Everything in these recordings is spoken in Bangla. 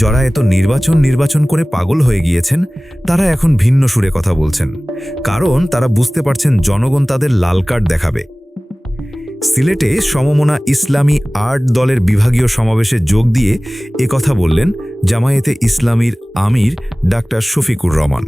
যারা এত নির্বাচন নির্বাচন করে পাগল হয়ে গিয়েছেন, তারা এখন ভিন্ন সুরে কথা বলছেন, কারণ তারা বুঝতে পারছেন জনগণ তাদের লাল কার্ড দেখাবে। সিলেটে সমমনা ইসলামী আর্ট দলের বিভাগীয় সমাবেশে যোগ দিয়ে কথা বললেন জামায়াতে ইসলামীর আমির ডাক্তার শফিকুর রহমান।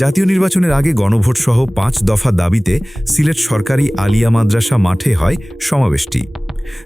জাতীয় নির্বাচনের আগে গণভোট সহ পাঁচ দফা দাবিতে সিলেট সরকারি আলিয়া মাদ্রাসা মাঠে হয় সমাবেশটি।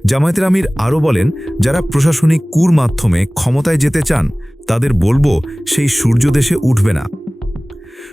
জামায়াতের আমির আরও বলেন, যারা প্রশাসনিক কুর মাধ্যমে ক্ষমতায় যেতে চান, তাদের বলব সেই সূর্যদেশে উঠবে না।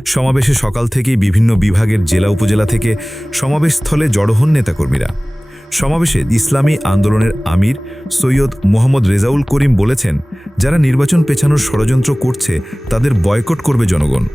সমাবেশে সকাল থেকেই বিভিন্ন বিভাগের জেলা উপজেলা থেকে সমাবেশস্থলে জড়ো হন নেতাকর্মীরা। সমাবেশে ইসলামী আন্দোলনের আমির সৈয়দ মোহাম্মদ রেজাউল করিম বলেছেন, যারা নির্বাচন পেছানোর ষড়যন্ত্র করছে, তাদের বয়কট করবে জনগণ।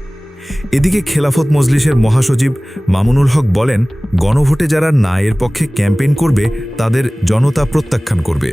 এদিকে খেলাফত মজলিসের মহাসচিব মামুনুল হক বলেন, গণভোটে যারা না এর পক্ষে ক্যাম্পেইন করবে, তাদের জনতা প্রত্যাখ্যান করবে।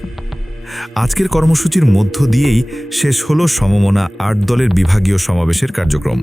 আজকের কর্মসূচির মধ্য দিয়েই শেষ হল সমমনা আট দলের বিভাগীয় সমাবেশের কার্যক্রম।